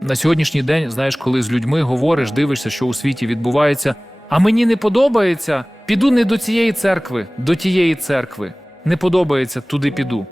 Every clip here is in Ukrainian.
на сьогоднішній день, знаєш, коли з людьми говориш, дивишся, що у світі відбувається. А мені не подобається, піду не до цієї церкви, до тієї церкви. Не подобається, туди піду.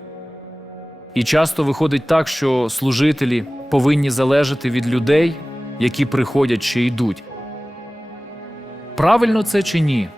І часто виходить так, що служителі повинні залежати від людей, які приходять чи йдуть. Правильно це чи ні?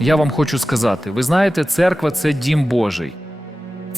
Я вам хочу сказати: ви знаєте, церква це дім Божий.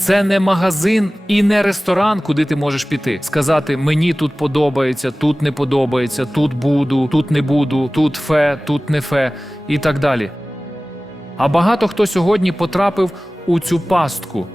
Це не магазин і не ресторан, куди ти можеш піти. Сказати мені тут подобається, тут не подобається, тут буду, тут не буду, тут фе, тут не фе і так далі. А багато хто сьогодні потрапив у цю пастку,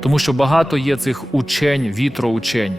тому що багато є цих учень, вітроучень.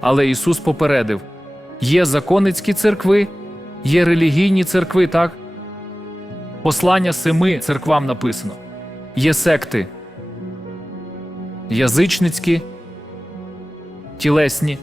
Але Ісус попередив: є законницькі церкви, є релігійні церкви, так? Послання семи церквам написано. Є секти язичницькі, тілесні.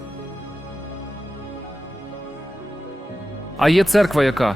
А є церква яка?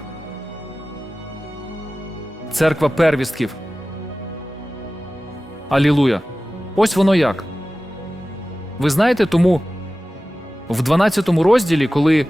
Церква первістків. Алілуя. Ось воно як. Ви знаєте, тому в 12 розділі, коли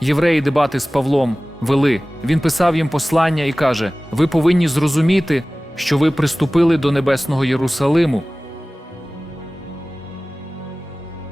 євреї дебати з Павлом вели, він писав їм послання і каже: Ви повинні зрозуміти, що ви приступили до небесного Єрусалиму,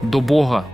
до Бога,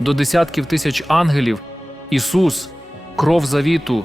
до десятків тисяч ангелів, Ісус, кров завіту,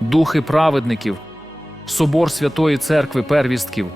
духи праведників, собор Святої Церкви первістків.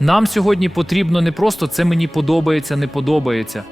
Нам сьогодні потрібно не просто це мені подобається, не подобається.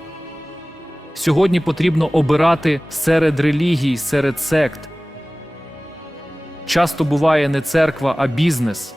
Сьогодні потрібно обирати серед релігій, серед сект. Часто буває не церква, а бізнес.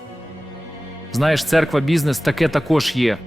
Знаєш, церква бізнес таке також є.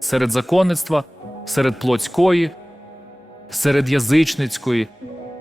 Серед законництва, серед плотської, серед язичницької,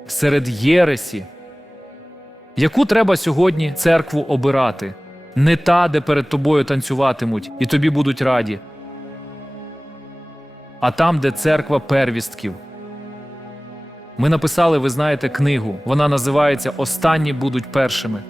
серед єресі. Яку треба сьогодні церкву обирати? Не та, де перед тобою танцюватимуть і тобі будуть раді, а там, де церква первістків. Ми написали, ви знаєте, книгу. Вона називається Останні будуть першими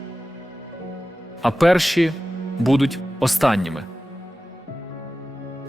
а перші будуть останніми.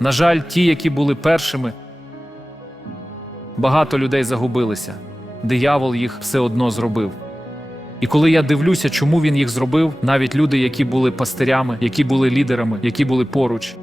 На жаль, ті, які були першими, багато людей загубилися. Диявол їх все одно зробив. І коли я дивлюся, чому він їх зробив, навіть люди, які були пастирями, які були лідерами, які були поруч,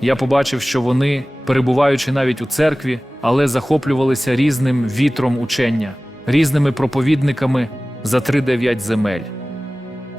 я побачив, що вони, перебуваючи навіть у церкві, але захоплювалися різним вітром учення, різними проповідниками за 3-9 земель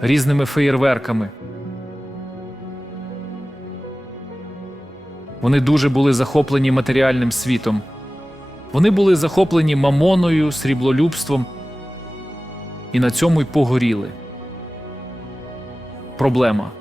різними феєрверками. Вони дуже були захоплені матеріальним світом. Вони були захоплені мамоною, сріблолюбством і на цьому й погоріли. Проблема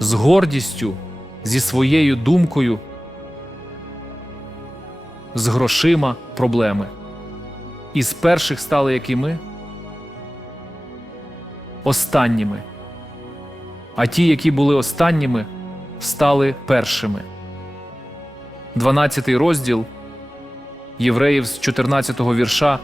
з гордістю, зі своєю думкою, з грошима проблеми. І з перших стали якими? Останніми, а ті, які були останніми, стали першими. 12 розділ Євреїв з 14 вірша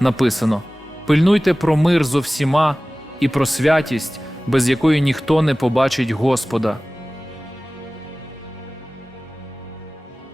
написано Пильнуйте про мир зо всіма і про святість, без якої ніхто не побачить Господа.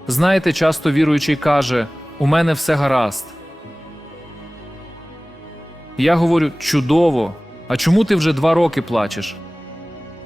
Знаєте, часто віруючий каже: У мене все гаразд. Я говорю чудово. А чому ти вже два роки плачеш?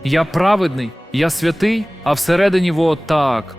Я праведний, я святий, а всередині во так.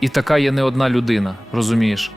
І така є не одна людина, розумієш?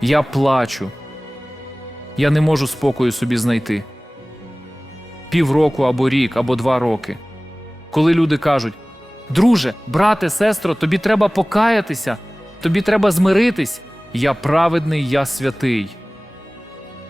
Я плачу. Я не можу спокою собі знайти. Півроку або рік, або два роки. Коли люди кажуть: Друже, брате, сестро, тобі треба покаятися, тобі треба змиритись. Я праведний, я святий.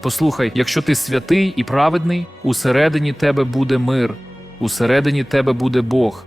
Послухай, якщо ти святий і праведний, усередині тебе буде мир, усередині тебе буде Бог.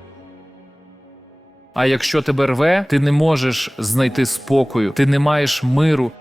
А якщо тебе рве, ти не можеш знайти спокою, ти не маєш миру,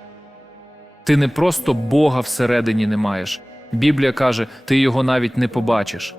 ти не просто Бога всередині не маєш. Біблія каже, ти його навіть не побачиш.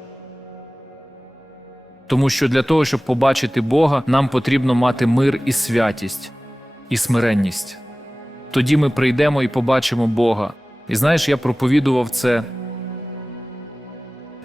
Тому що для того, щоб побачити Бога, нам потрібно мати мир і святість, і смиренність. Тоді ми прийдемо і побачимо Бога. І знаєш, я проповідував це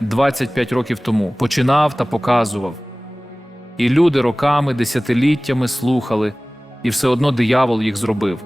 25 років тому. Починав та показував. І люди роками, десятиліттями слухали, і все одно диявол їх зробив.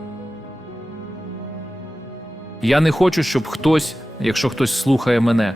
Я не хочу, щоб хтось, якщо хтось слухає мене,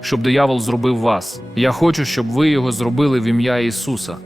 щоб диявол зробив вас. Я хочу, щоб ви його зробили в ім'я Ісуса.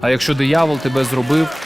А якщо диявол тебе зробив,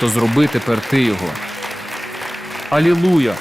то зроби тепер ти його. Алілуя!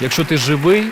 Якщо ти живий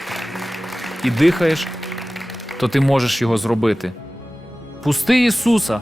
і дихаєш, то ти можеш його зробити. Пусти Ісуса,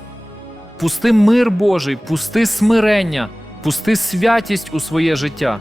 пусти мир Божий, пусти смирення, пусти святість у своє життя.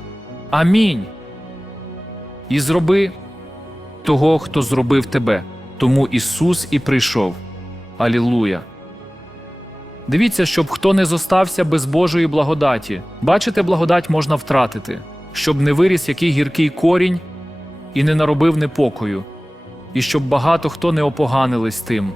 Амінь. І зроби того, хто зробив тебе. Тому Ісус і прийшов. Алілуя. Дивіться, щоб хто не зостався без Божої благодаті. Бачите, благодать можна втратити, щоб не виріс який гіркий корінь і не наробив непокою, і щоб багато хто не опоганились тим.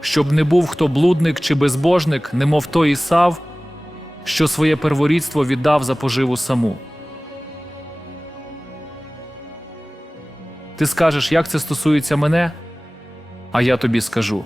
Щоб не був хто блудник чи безбожник, немов той Ісав, що своє перворідство віддав за поживу саму. Ти скажеш, як це стосується мене? А я тобі скажу.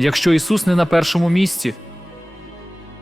Якщо Ісус не на першому місці,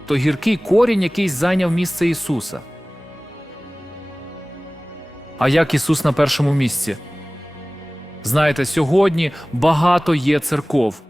то гіркий корінь якийсь зайняв місце Ісуса. А як Ісус на першому місці? Знаєте, сьогодні багато є церков.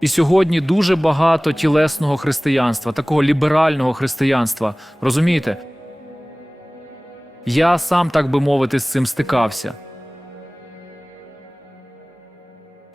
І сьогодні дуже багато тілесного християнства, такого ліберального християнства. Розумієте? Я сам, так би мовити, з цим стикався.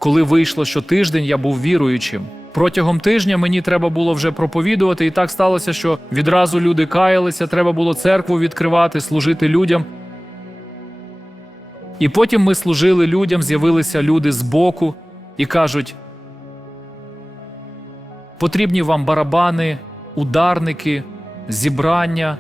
Коли вийшло, що тиждень я був віруючим. Протягом тижня мені треба було вже проповідувати, і так сталося, що відразу люди каялися, треба було церкву відкривати, служити людям. І потім ми служили людям, з'явилися люди з боку і кажуть: потрібні вам барабани, ударники, зібрання,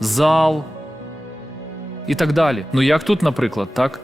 зал і так далі. Ну як тут, наприклад, так?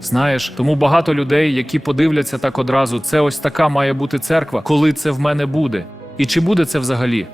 Знаєш, тому багато людей, які подивляться так одразу, це ось така має бути церква, коли це в мене буде. І чи буде це взагалі?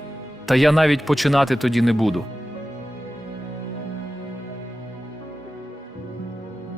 Та я навіть починати тоді не буду.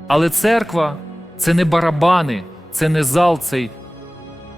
Але церква це не барабани, це не зал цей,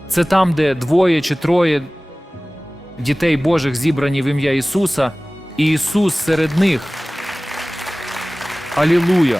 це там, де двоє чи троє дітей Божих зібрані в ім'я Ісуса, і Ісус серед них. Алілуя!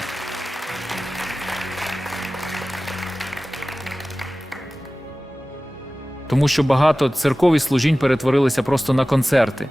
Тому що багато церкові служінь перетворилися просто на концерти.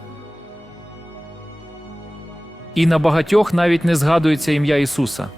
І на багатьох навіть не згадується ім'я Ісуса.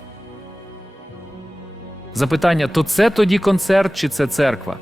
Запитання: то це тоді концерт чи це церква?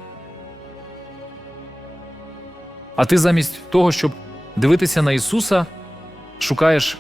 А ти замість того, щоб дивитися на Ісуса, шукаєш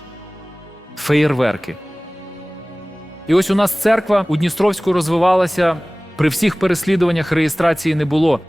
феєрверки. І ось у нас церква у Дністровську розвивалася, при всіх переслідуваннях реєстрації не було.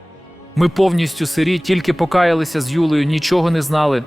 Ми повністю сирі, тільки покаялися з Юлею, нічого не знали.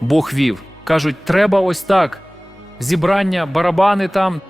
Бог вів. Кажуть, треба ось так. Зібрання, барабани там,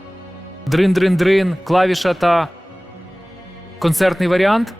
дрин-дрин-дрин, клавіша та концертний варіант.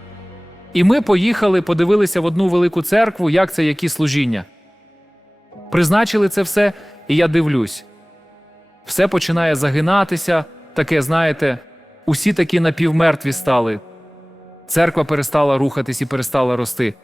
І ми поїхали, подивилися в одну велику церкву, як це, які служіння. Призначили це все, і я дивлюсь. Все починає загинатися, таке, знаєте, усі такі напівмертві стали. Церква перестала рухатись і перестала рости.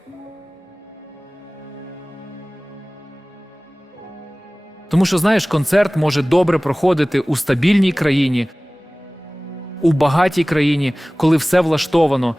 Тому що, знаєш, концерт може добре проходити у стабільній країні, у багатій країні, коли все влаштовано,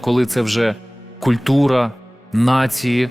коли це вже культура, нації.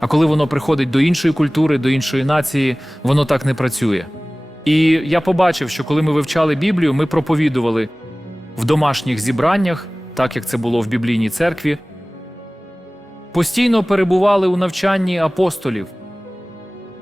А коли воно приходить до іншої культури, до іншої нації, воно так не працює. І я побачив, що коли ми вивчали Біблію, ми проповідували в домашніх зібраннях, так як це було в біблійній церкві, постійно перебували у навчанні апостолів.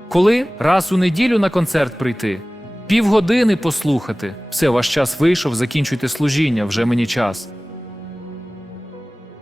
Коли раз у неділю на концерт прийти, півгодини послухати, все, ваш час вийшов, закінчуйте служіння, вже мені час.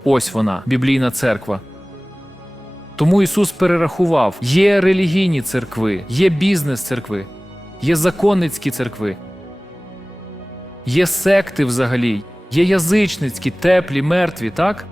Ось вона, біблійна церква. Тому Ісус перерахував: є релігійні церкви, є бізнес церкви, є законницькі церкви. Є секти взагалі, є язичницькі, теплі, мертві, так?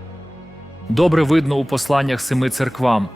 Добре видно у посланнях семи церквам.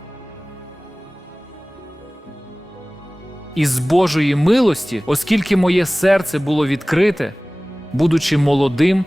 Із Божої милості, оскільки моє серце було відкрите, будучи молодим,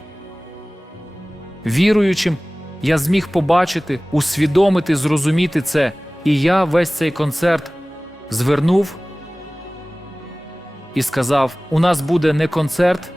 віруючим, я зміг побачити, усвідомити, зрозуміти це. І я весь цей концерт звернув і сказав: у нас буде не концерт,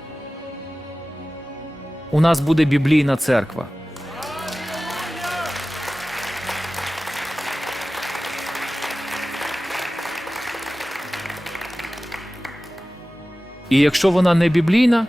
у нас буде біблійна церква. І якщо вона не біблійна,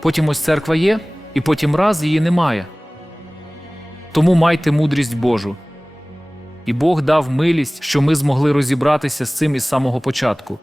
потім ось церква є, і потім раз її немає. Тому майте мудрість Божу. І Бог дав милість, що ми змогли розібратися з цим із самого початку.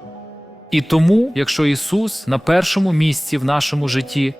І тому, якщо Ісус на першому місці в нашому житті,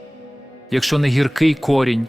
якщо не гіркий корінь,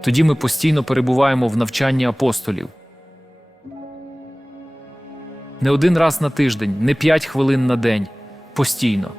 тоді ми постійно перебуваємо в навчанні апостолів. Не один раз на тиждень, не п'ять хвилин на день, постійно.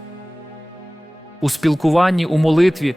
У спілкуванні, у молитві.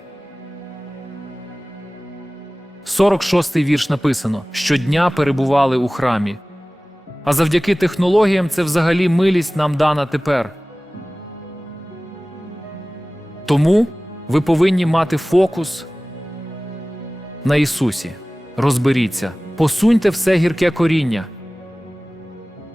46-й вірш написано: щодня перебували у храмі. А завдяки технологіям це взагалі милість нам дана тепер. Тому ви повинні мати фокус на Ісусі. Розберіться, посуньте все гірке коріння,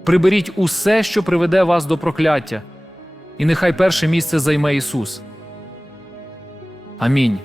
приберіть усе, що приведе вас до прокляття, і нехай перше місце займе Ісус. Амінь.